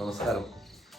നമസ്കാരം.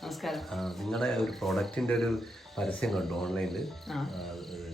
നമസ്കാരം. നിങ്ങളുടെ ഒരു പ്രോഡക്റ്റിന്റെ ഒരു പരസ്യം കണ്ടു ഓൺലൈനിൽ.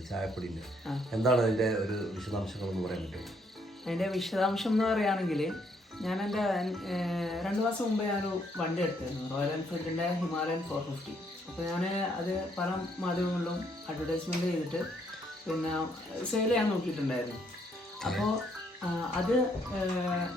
ചായപ്പൊടിന്റെ. എന്താണ് അതിന്റെ ഒരു വിശദാംശങ്ങൾ എന്ന് പറയാൻ പറ്റും അതിന്റെ വിശദാംശം എന്ന് പറയുകയാണെങ്കിൽ ഞാൻ എന്റെ രണ്ട് മാസം മുമ്പ് ഞാനൊരു വണ്ടി എടുത്തായിരുന്നു റോയൽ എൻഫീൽഡിന്റെ ഹിമാലയൻ ഫോർ ഫിഫ്റ്റി അപ്പോൾ ഞാൻ അത് പല മാധ്യമങ്ങളിലും അഡ്വർടൈസ്മെന്റ് ചെയ്തിട്ട് പിന്നെ സെയിൽ ചെയ്യാൻ നോക്കിയിട്ടുണ്ടായിരുന്നു. അപ്പോൾ അത്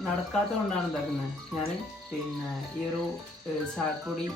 നടക്കാത്തത് കൊണ്ടാണ് എന്താക്കുന്നത് ഞാൻ പിന്നെ ഈ ഒരു ചാക്കുടി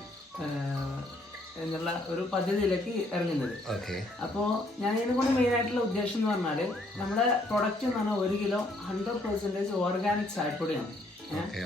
എന്നുള്ള ഒരു പദ്ധതിയിലേക്ക് ഇറങ്ങുന്നത്. ഓക്കെ. അപ്പോൾ ഞാൻ ഇതിനെ കൊണ്ട് മെയിൻ ആയിട്ടുള്ള ഉദ്ദേശം എന്ന് പറഞ്ഞാൽ നമ്മുടെ പ്രൊഡക്റ്റ് എന്ന് പറഞ്ഞാൽ ഒരു കിലോ ഹൺഡ്രഡ് പെർസെന്റേജ് ഓർഗാനിക് ചായപ്പൊടിയാണ്.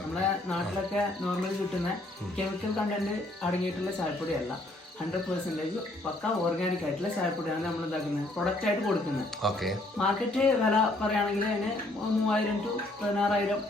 നമ്മുടെ നാട്ടിലൊക്കെ നോർമലി കിട്ടുന്ന കെമിക്കൽ കണ്ടന്റ് അടങ്ങിയിട്ടുള്ള ചായപ്പൊടിയല്ല. ഹൺഡ്രഡ് പെർസെന്റേജ് പക്ക ഓർഗാനിക് ആയിട്ടുള്ള ചായപ്പൊടിയാണ് നമ്മൾ ഇതാക്കുന്നത്. പ്രൊഡക്റ്റ് ആയിട്ട് കൊടുക്കുന്നത്. ഓക്കെ മാർക്കറ്റ് വില പറയുകയാണെങ്കിൽ അതിന് മൂവായിരം ടു പതിനാറായിരം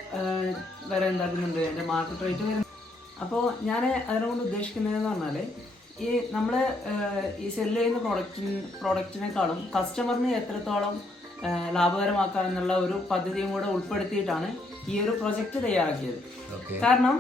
വരെ ഉണ്ടാക്കുന്നുണ്ട് അതിന്റെ മാർക്കറ്റ് റേറ്റ് വരുന്നത്. അപ്പോൾ ഞാൻ അതിനെക്കൊണ്ട് ഉദ്ദേശിക്കുന്നതെന്ന് പറഞ്ഞാൽ ഈ നമ്മൾ ഈ സെല്ല് ചെയ്യുന്ന പ്രൊഡക്റ്റിന് പ്രൊഡക്റ്റിനേക്കാളും കസ്റ്റമറിന് എത്രത്തോളം ലാഭകരമാക്കാൻ ലാഭകരമാക്കാം എന്നുള്ള ഒരു പദ്ധതിയും കൂടെ ഉൾപ്പെടുത്തിയിട്ടാണ് ഈ ഒരു പ്രൊജക്റ്റ് തയ്യാറാക്കിയത്. കാരണം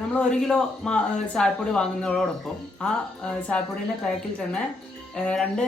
നമ്മൾ ഒരു കിലോ ചായപ്പൊടി വാങ്ങുന്നതോടൊപ്പം ആ ഏഹ് ചായപ്പൊടിയുടെ പാക്കിൽ തന്നെ രണ്ട്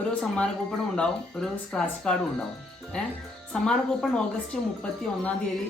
ഒരു സമ്മാന കൂപ്പണും ഉണ്ടാവും ഒരു സ്ക്രാച്ച് കാർഡും ഉണ്ടാവും. ഏഹ് സമ്മാന കൂപ്പൺ ഓഗസ്റ്റ് മുപ്പത്തി ഒന്നാം തീയതി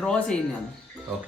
ഡ്രോ ചെയ്യുന്നതാണ്.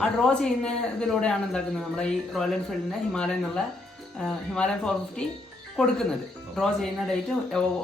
ആ ഡ്രോ ചെയ്യുന്നതിലൂടെയാണ് എന്താക്കുന്നത് നമ്മുടെ ഈ റോയൽ എൻഫീൽഡിന്റെ ഹിമാലയൻ എന്നുള്ള ഹിമാലയൻ ഫോർ ഫിഫ്റ്റി കൊടുക്കുന്നത്. ഡ്രോ ചെയ്യുന്ന ഡേറ്റ്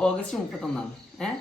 ഓഗസ്റ്റ് മുപ്പത്തൊന്നാണ്. ഏഹ്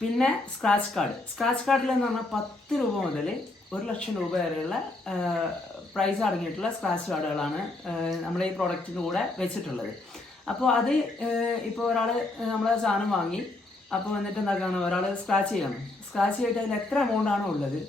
പിന്നെ സ്ക്രാച്ച് കാർഡ് സ്ക്രാച്ച് കാർഡിൽ എന്ന് പറഞ്ഞാൽ പത്ത് രൂപ മുതൽ ഒരു ലക്ഷം രൂപ വരെയുള്ള പ്രൈസ് അടങ്ങിയിട്ടുള്ള സ്ക്രാച്ച് കാർഡുകളാണ് നമ്മൾ ഈ പ്രോഡക്റ്റിന്റെ കൂടെ വെച്ചിട്ടുള്ളത്. അപ്പോൾ അത് ഇപ്പോൾ ഒരാൾ നമ്മളെ സാധനം വാങ്ങി അപ്പോൾ എന്നിട്ട് എന്താക്കാണ് ഒരാൾ സ്ക്രാച്ച് ചെയ്യണം. സ്ക്രാച്ച് ചെയ്തിട്ട് അതിൽ എത്ര എമൗണ്ട് ആണോ ഉള്ളത്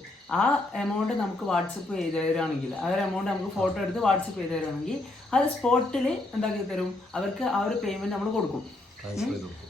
ആ എമൗണ്ട് നമുക്ക് വാട്സപ്പ് ചെയ്ത് തരുവാണെങ്കിൽ ആ ഒരു എമൗണ്ട് നമുക്ക് ഫോട്ടോ എടുത്ത് വാട്സപ്പ് ചെയ്ത് തരുവാണെങ്കിൽ അത് സ്പോട്ടിൽ എന്താക്കി തരും? അവർക്ക് ആ ഒരു പേയ്മെന്റ് നമ്മൾ കൊടുക്കും.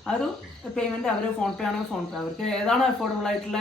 ആ ഒരു പേയ്മെന്റ് അവർ ഫോൺ പേ ആണെങ്കിൽ ഫോൺ പേ അവർക്ക് ഏതാണോ അഫോർഡബിൾ ആയിട്ടുള്ള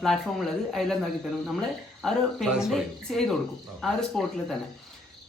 പ്ലാറ്റ്ഫോം ഉള്ളത് അതിലെന്താക്കി തരും? നമ്മൾ ആ ഒരു പേയ്മെന്റ് ചെയ്ത്. കൊടുക്കും. ആ. ഒരു സ്പോട്ടിൽ തന്നെ.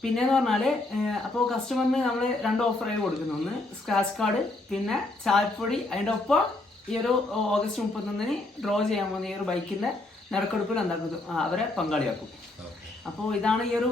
പിന്നെ എന്ന് പറഞ്ഞാൽ അപ്പോൾ കസ്റ്റമറിന് നമ്മൾ രണ്ട് ഓഫറായി കൊടുക്കുന്നു. ഒന്ന് സ്ക്രാച്ച് കാർഡ് പിന്നെ ചായപ്പൊടി. അതിന്റെ ഒപ്പം ഈ ഒരു ഓഗസ്റ്റ് മുപ്പത്തൊന്നിന് ഡ്രോ ചെയ്യാൻ പോകുന്ന ഈ ഒരു ബൈക്കിന്റെ നറുക്കെടുപ്പിൽ എന്താക്കും അവരെ പങ്കാളിയാക്കും. അപ്പോൾ ഇതാണ് ഈ ഒരു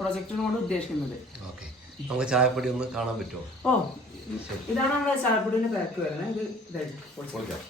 പ്രൊജക്റ്റിനോട് ഉദ്ദേശിക്കുന്നത്. ഓക്കെ. നമുക്ക് ചായപ്പൊടി ഒന്ന് കാണാൻ പറ്റുമോ? ഓ ഇതാണ് നമ്മുടെ ചായപ്പൊടിന്റെ പാക്ക് വരുന്നത്. ഇത്. പൊളിക്കാം.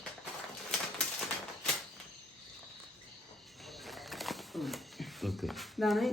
ഇതാണ്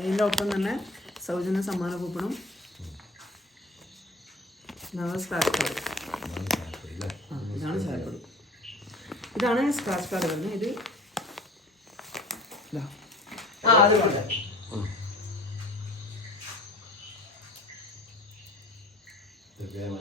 ഇതിന്റെ ഒപ്പം തന്നെ സൗജന്യ സമ്മാന കൂപ്പണും. ഇതാണ് സ്ക്രാച്ച് കാർഡ് ചായപ്പൊടി ഇതാണ് ചായപ്പൊടി. ഇതാണ് സ്ക്രാച്ച് കാർഡ് വരുന്നത്. ഇത്. ആ അത്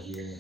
ഉം.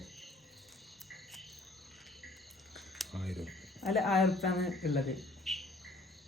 ആയിരം റുപ്യാണ് ഉള്ളത്.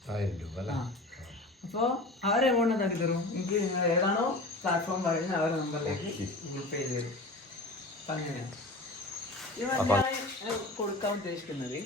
ആയിരം രൂപ അല്ല? അപ്പോൾ അവരെ എമൗണ്ട് എന്താക്കി തരും? എനിക്ക് നിങ്ങൾ ഏതാണോ പ്ലാറ്റ്ഫോം പറയുന്നത് അവരെ നമ്പറിലേക്ക് ഗൂഗിൾ പേ ചെയ്ത്. തരും അപ്പം അങ്ങനെയാണ് ഇത് കൊടുക്കാൻ ഉദ്ദേശിക്കുന്നത്?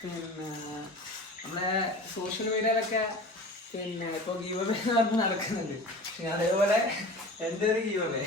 പിന്നെ നമ്മളെ സോഷ്യൽ മീഡിയയിലൊക്കെ പിന്നെ ഇപ്പോൾ ഗീവ് എന്ന് പറഞ്ഞ് നടക്കുന്നുണ്ട്. പക്ഷേ അതേപോലെ എന്തൊരു ഗീവ് അവേ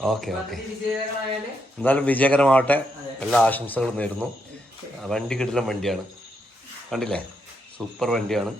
ഓക്കെ ഓക്കെ. എന്തായാലും വിജയകരമാവട്ടെ. എല്ലാ ആശംസകളും നേരുന്നു. വണ്ടി കിട്ടുന്ന വണ്ടിയാണ്. കണ്ടില്ലേ? സൂപ്പർ വണ്ടിയാണ്.